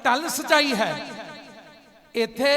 ਅਟਲ ਸਚਾਈ ਹੈ ਇੱਥੇ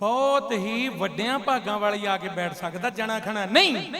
ਬਹੁਤ ਹੀ ਵੱਡਿਆਂ ਭਾਗਾਂ ਵਾਲੀ ਆ ਕੇ ਬੈਠ ਸਕਦਾ ਜਣਾ ਖਣਾ ਨਹੀਂ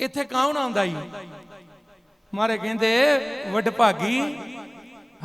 ਇੱਥੇ ਕੌਣ ਆਉਂਦਾ ਈ ਮਾਰੇ ਕਹਿੰਦੇ ਵੱਡ ਭਾਗੀ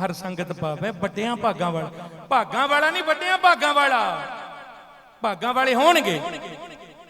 ਹਰ ਸੰਗਤ ਪਾਵੇ ਵੱਡਿਆਂ ਭਾਗਾਂ ਵਾਲਾ ਭਾਗਾਂ ਵਾਲਾ ਨਹੀਂ ਵੱਡਿਆਂ ਭਾਗਾਂ ਵਾਲਾ ਭਾਗਾਂ ਵਾਲੇ ਹੋਣਗੇ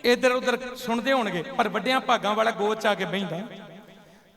ਇਧਰ ਉਧਰ ਸੁਣਦੇ ਹੋਣਗੇ ਪਰ ਵੱਡਿਆਂ ਭਾਗਾਂ ਵਾਲਾ ਗੋਚ ਆ ਕੇ ਬਹਿੰਦਾ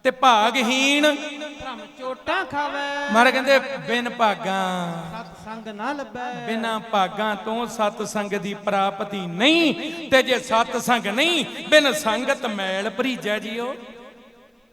ਤੇ ਭਾਗਹੀਣ। ਭ੍ਰਮ ਚੋਟਾਂ ਖਾਵੇ। ਮਾਰੇ ਕਹਿੰਦੇ ਬਿਨ ਭਾਗਾਂ। ਸਤ ਸੰਗ ਨਾ ਲੱਭੈ। ਬਿਨਾ ਭਾਗਾਂ ਤੋਂ ਸਤ ਸੰਗ ਦੀ ਪ੍ਰਾਪਤੀ ਨਹੀਂ। ਤੇ ਜੇ ਸਤ ਸੰਗ ਨਹੀਂ ਬਿਨ ਸੰਗਤ ਮੈਲ ਭਰੀਜੈ ਜੀਓ।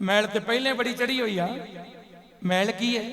ਮੈਲ ਤੇ ਪਹਿਲੇ ਬੜੀ ਚੜੀ ਹੋਈ ਆ। ਮੈਲ ਕੀ ਹੈ?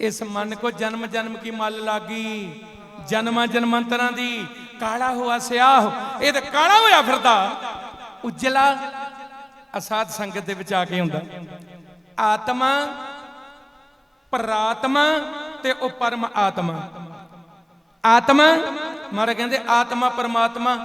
ਇਸ ਮਨ ਕੋ ਜਨਮ ਜਨਮ ਕੀ ਮਲ ਲਾਗੀ? ਜਨਮਾਂ ਜਨਮੰਤਰਾਂ ਦੀ ਕਾਲਾ ਹੋਆ ਸਿਆਹ। ਇਹ ਤੇ ਕਾਲਾ ਹੋਇਆ ਫਿਰਦਾ। ਉਜਲਾ ਅਸਾਧ ਸੰਗਤ ਦੇ ਵਿੱਚ ਆ ਕੇ ਹੁੰਦਾ। ਆਤਮਾ, ਪਰਾਤਮਾ ਤੇ ਉਹ ਪਰਮ ਆਤਮਾ। ਆਤਮਾ, ਮਾਰੇ ਕਹਿੰਦੇ ਆਤਮਾ ਪਰਮਾਤਮਾ,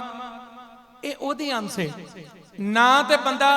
ਇਹ ਉਹਦੀ ਅੰਸ਼ ਹੈ। ਨਾ ਤੇ ਬੰਦਾ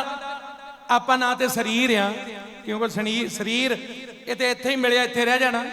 ਆਪਾਂ ਨਾ ਤੇ ਸਰੀਰ ਆ, ਕਿਉਂਕਿ ਸਰੀਰ ਇਹ ਤੇ ਇੱਥੇ ਹੀ ਮਿਲਿਆ, ਇੱਥੇ ਰਹਿ ਜਾਣਾ।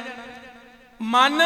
ਮਨ,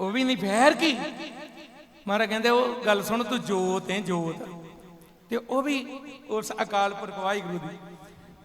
ਉਹ ਵੀ ਨਹੀਂ, ਫੇਰ ਕੀ? ਮਾਰਾ ਕਹਿੰਦੇ ਉਹ ਗੱਲ ਸੁਣ, ਤੂੰ ਜੋਤ ਹੈ, ਜੋਤ। ਤੇ ਉਹ ਵੀ ਉਸ ਅਕਾਲ ਪੁਰਖ ਵਾਹਿਗੁਰੂ ਦੀ।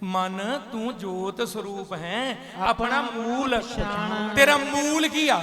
ਮਨ, ਤੂੰ ਜੋਤ ਸਰੂਪ ਹੈ, ਆਪਣਾ ਮੂਲ। ਤੇਰਾ ਮੂਲ ਕੀ ਆ?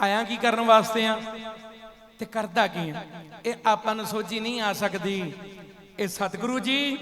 ਆਇਆ ਕੀ ਕਰਨ ਵਾਸਤੇ ਆ? ਤੇ ਕਰਦਾ ਕੀ ਆ? ਇਹ ਆਪਾਂ ਨੂੰ ਸੋਝੀ ਨਹੀਂ ਆ ਸਕਦੀ। ਇਹ ਸਤਿਗੁਰੂ ਜੀ,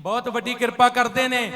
ਬਹੁਤ ਵੱਡੀ ਕਿਰਪਾ ਕਰਦੇ ਨੇ।